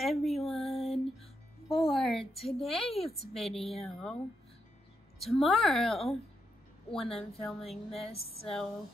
everyone for today's video. Tomorrow, when I'm filming this, so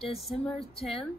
December 10th,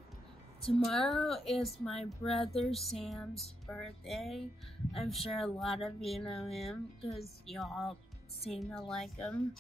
tomorrow is my brother Sam's birthday. I'm sure a lot of you know him because y'all seem to like him.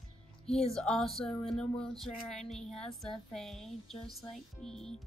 He is also in a wheelchair and he has FA just like me.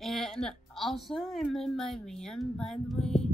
And also, I'm in my van, by the way.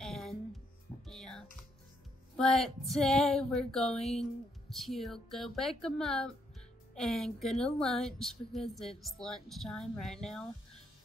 And yeah. But today we're going to go pick him up and go to lunch because it's lunchtime right now.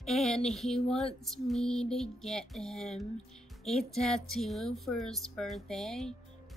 And he wants me to get him a tattoo for his birthday.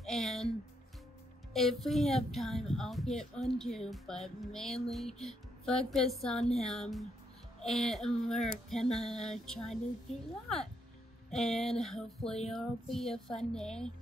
And if we have time, I'll get one too, but mainly focus on him and we're gonna try to do that. And hopefully it'll be a fun day.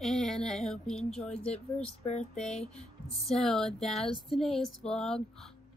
And I hope he enjoys it for his birthday. So that's today's vlog.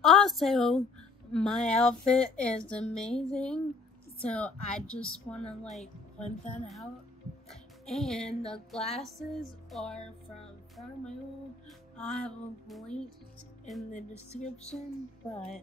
Also, my outfit is amazing. So I just wanna like point that out. And the glasses are from Thermal. I have a link in the description, but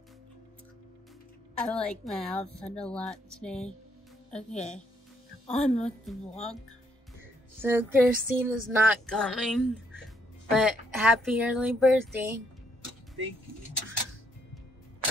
I like my outfit a lot today. Okay, on with the vlog. So Christine is not coming, but happy early birthday. Thank you.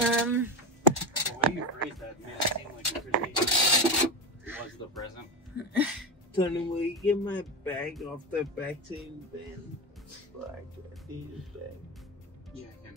Um, The way you phrased that, man, it seemed like it really was the present. Tony, will you get my bag off the back to you then? Like, I need his bag. Yeah, I can.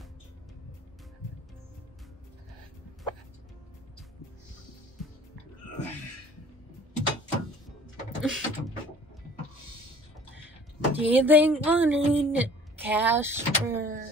Do you think need cash for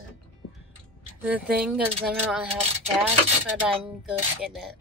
the thing? Because I don't have cash, but I can go get it.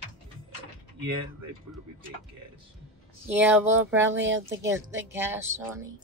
Yeah, they probably take cash. Yeah, we'll probably have to get the cash, Tony.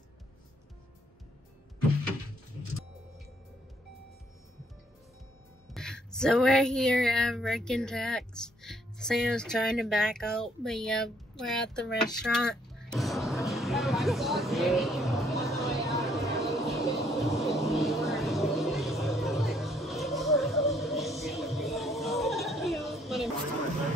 So we're here at Rick and Jack's. Sam's trying to back out, but yeah, we're at the restaurant.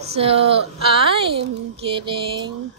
So I'm getting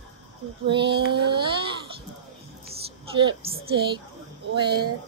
strip steak with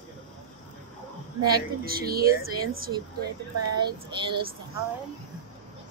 mac and cheese and sweet potato fries and a salad.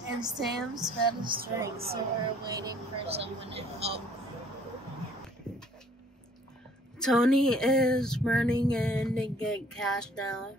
And Sam's got a drink, so we're waiting for someone to help. Tony is running in to get cash now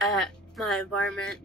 at my apartment,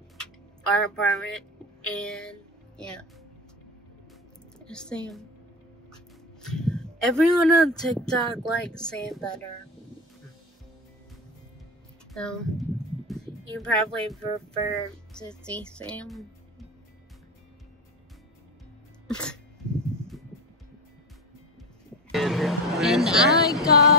our apartment, and yeah. Sam. Everyone on TikTok likes Sam better. So, you probably prefer to see Sam.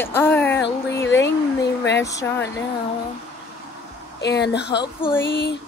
We are leaving the restaurant now. And hopefully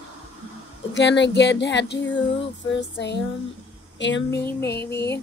gonna get tattoo for Sam and me maybe.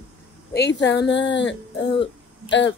We found a, a, a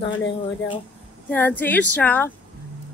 not a hotel, tattoo shop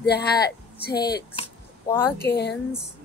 that takes walk-ins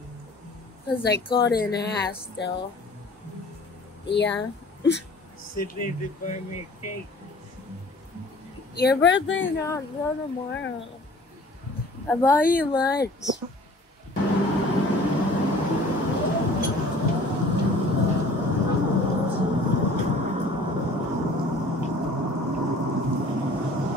because I got an ass though. Yeah. Sydni did buy me a cake. Your birthday not until tomorrow. I bought you lunch.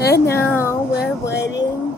And now we're waiting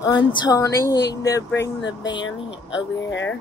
on Tony to bring the van over here.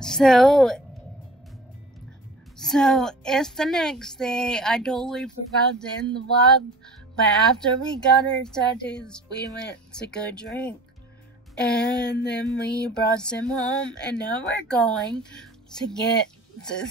So, so it's the next day. I totally forgot to end the vlog, but after we got our tattoos, we went to go drink, and then we brought Sim home, and now we're going to get to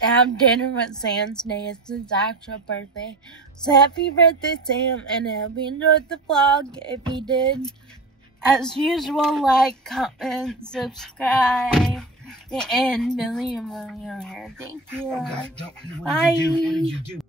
have dinner with Sam today. It's his actual birthday. So happy birthday, Sam, and I hope you enjoyed the vlog. If you did, as usual, like, comment, subscribe, and Billy and Willie are here. Thank you. Oh God, don't, what did Bye.